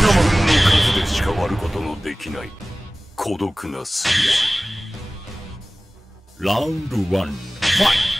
の数でしか割ることのできない孤独な数ラウンドワンファイト。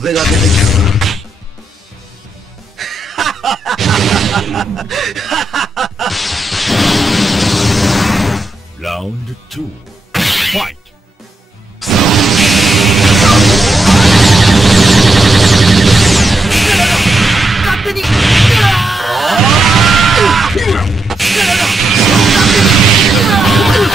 風が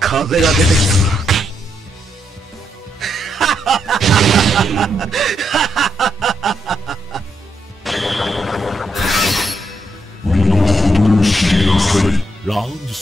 風が出てきラウンド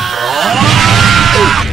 Ah!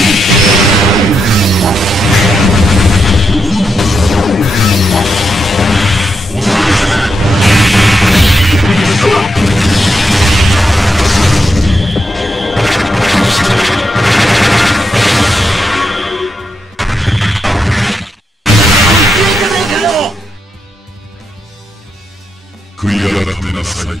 悔い。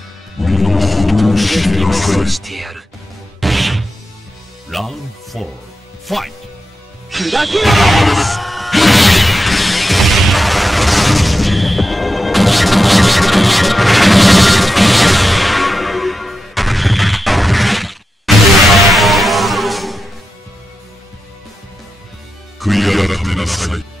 改めなさい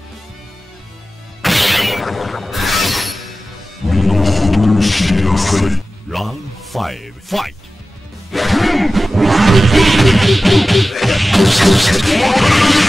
知りなさいラウンド5フ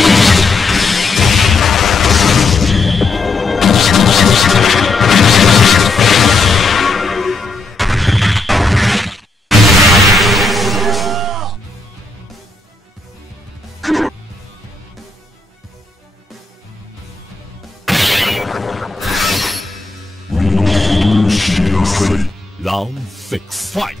ァイト